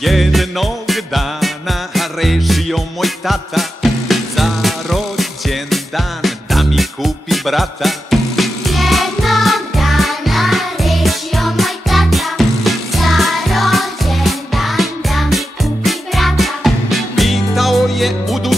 Jednog dana rešio moj tata. Za rođendan da mi kupi brata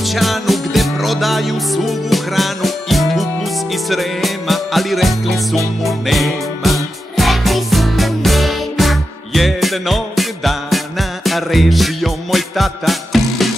dućanu gde prodaju suvu hranu I kupus i srema, ali rekli su mu nema. Rekli su mu nema. Jednog dana rešio moj tata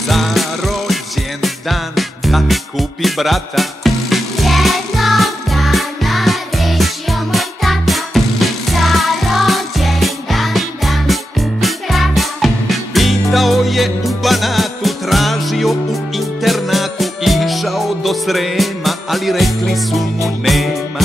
Za rođendan da mi kupi brata. Jednog dana rešio moj tata Za rođendan da mi kupi brata. Pitao je u Banatu, tražio u do Srema, ali rekli su mu nema.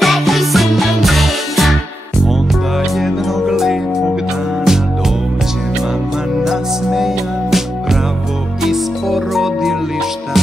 Rekli su mu nema. Onda jednog lepog dana dođe mama nasmejana Pravo iz porodilišta,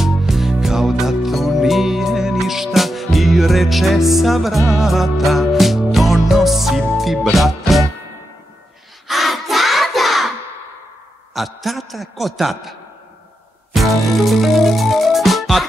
kao da to nije ništa I reče sa vrata, donosim ti brata. A tata? A tata ko tata? A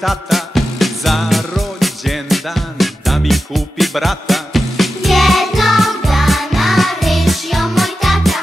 tata Za rođendan da mi kupi brata. Jednog dana rešio moj tata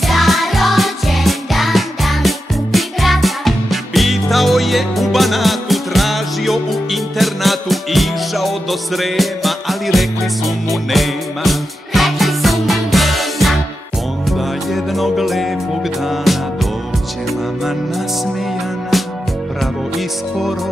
Za rođendan da mi kupi brata. Pitao je u Banatu, tražio u internatu Išao do Srema, ali rekli su mu nema. Rekli su mu nema. Onda jednog lepog dana dođe mama nasmejana Pravo Kao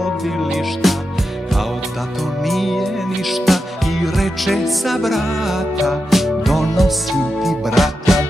da to nije ništa I reče sa vrata Donosim ti brata.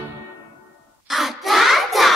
A tata?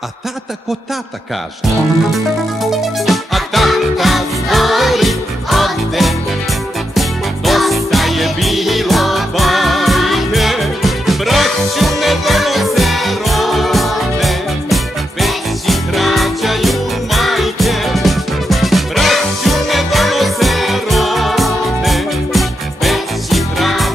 A tata ko tata kaže